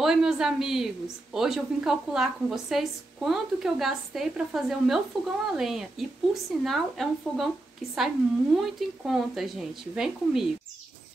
Oi meus amigos, hoje eu vim calcular com vocês quanto que eu gastei para fazer o meu fogão a lenha. E por sinal é um fogão que sai muito em conta gente, vem comigo.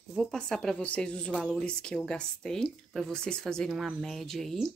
Vou passar para vocês os valores que eu gastei, para vocês fazerem uma média aí,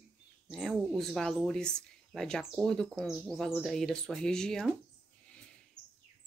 né, os valores vai de acordo com o valor daí da sua região.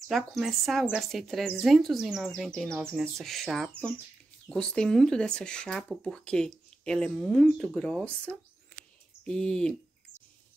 Para começar, eu gastei 399 nessa chapa, gostei muito dessa chapa porque ela é muito grossa e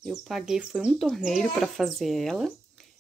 eu paguei, foi um torneiro para fazer ela.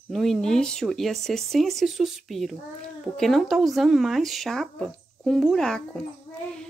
No início ia ser sem esse suspiro, porque não tá usando mais chapa com buraco.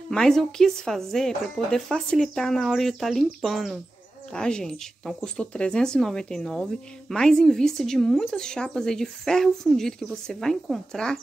Mas eu quis fazer para poder facilitar na hora de estar tá limpando, tá, gente? Então, custou 399, mas em vista de muitas chapas aí de ferro fundido que você vai encontrar,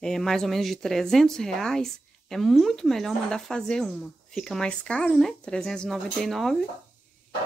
é, mais ou menos de 300 reais, é muito melhor mandar fazer uma. Fica mais caro, né? 399,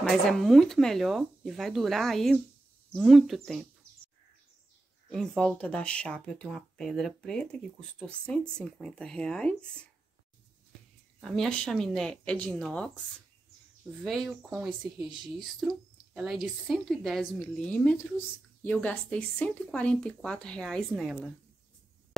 mas é muito melhor e vai durar aí muito tempo. Em volta da chapa eu tenho uma pedra preta que custou 150 reais. A minha chaminé é de inox, veio com esse registro. Ela é de 110 milímetros e eu gastei 144 reais nela.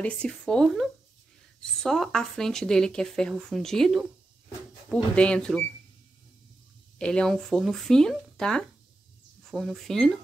Esse forno só a frente dele que é ferro fundido. Por dentro, ele é um forno fino, tá? Forno fino.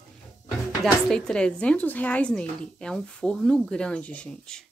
Gastei 300 reais nele. É um forno grande, gente.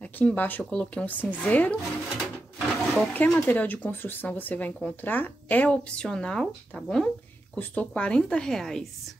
Aqui embaixo eu coloquei um cinzeiro. Qualquer material de construção você vai encontrar. É opcional, tá bom? Custou 40 reais.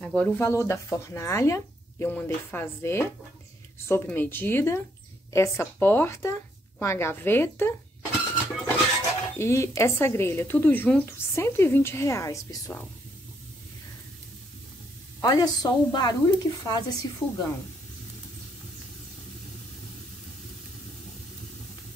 Agora, o valor da fornalha, eu mandei fazer sob medida essa porta com a gaveta e essa grelha, tudo junto, 120 reais, pessoal. Olha só o barulho que faz esse fogão.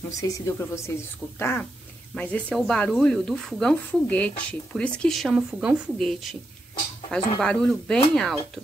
Não sei se deu para vocês escutar, mas esse é o barulho do fogão foguete, por isso que chama fogão foguete. Faz um barulho bem alto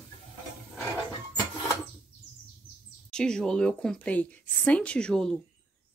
tijolo, eu comprei 100 tijolo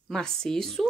maciço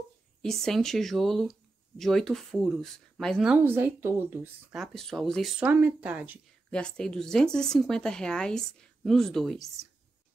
e 100 tijolo de oito furos, mas não usei todos, tá, pessoal? Usei só a metade. Gastei 250 reais nos dois.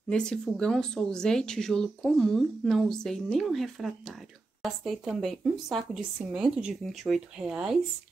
Nesse fogão só usei tijolo comum, não usei nenhum refratário. Gastei também um saco de cimento de 28 reais,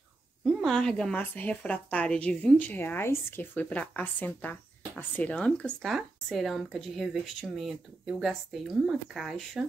uma argamassa refratária de 20 reais, que foi para assentar as cerâmicas, tá? Cerâmica de revestimento, eu gastei uma caixa,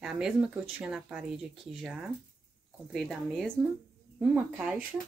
é a mesma que eu tinha na parede aqui já. Comprei da mesma, uma caixa,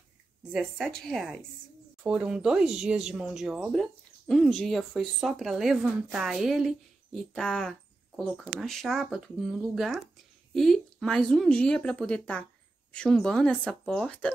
17 reais. Foram dois dias de mão de obra, um dia foi só para levantar ele e tá colocando a chapa, tudo no lugar, e mais um dia para poder estar tá chumbando essa porta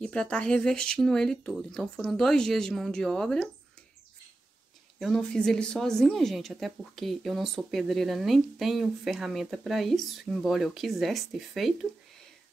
e para estar tá revestindo ele todo. Então, foram dois dias de mão de obra eu não fiz ele sozinha, gente, até porque eu não sou pedreira nem tenho ferramenta para isso, embora eu quisesse ter feito,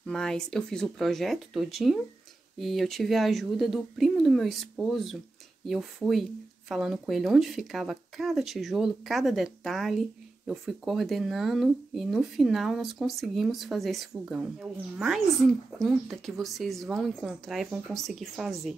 mas eu fiz o projeto todinho e eu tive a ajuda do primo do meu esposo e eu fui falando com ele onde ficava cada tijolo, cada detalhe, eu fui coordenando e no final nós conseguimos fazer esse fogão. É o mais em conta que vocês vão encontrar e vão conseguir fazer.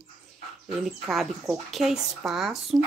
Ele cabe em qualquer espaço,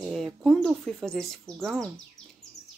é, quando eu fui fazer esse fogão,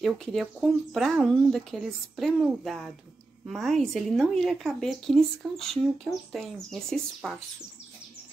eu queria comprar um daqueles pré-moldado, mas ele não iria caber aqui nesse cantinho que eu tenho, nesse espaço.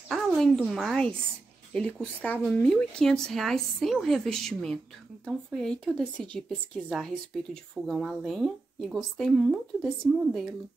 Além do mais, ele custava R$ 1.500 sem o revestimento. Então, foi aí que eu decidi pesquisar a respeito de fogão a lenha e gostei muito desse modelo.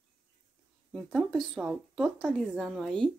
Então, pessoal, totalizando aí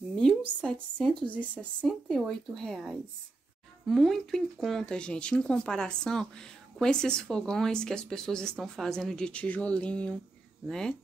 R$ 1.768 muito em conta, gente, em comparação com esses fogões que as pessoas estão fazendo de tijolinho, né?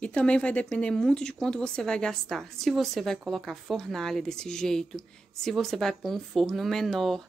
E também vai depender muito de quanto você vai gastar. Se você vai colocar fornalha desse jeito, se você vai pôr um forno menor,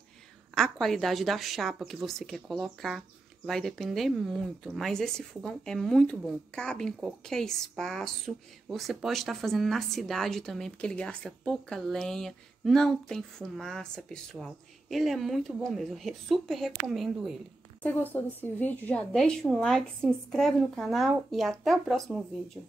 a qualidade da chapa que você quer colocar vai depender muito, mas esse fogão é muito bom, cabe em qualquer espaço, você pode estar fazendo na cidade também, porque ele gasta pouca lenha, não tem fumaça, pessoal. Ele é muito bom mesmo, super recomendo ele. Se você gostou desse vídeo, já deixa um like, se inscreve no canal e até o próximo vídeo.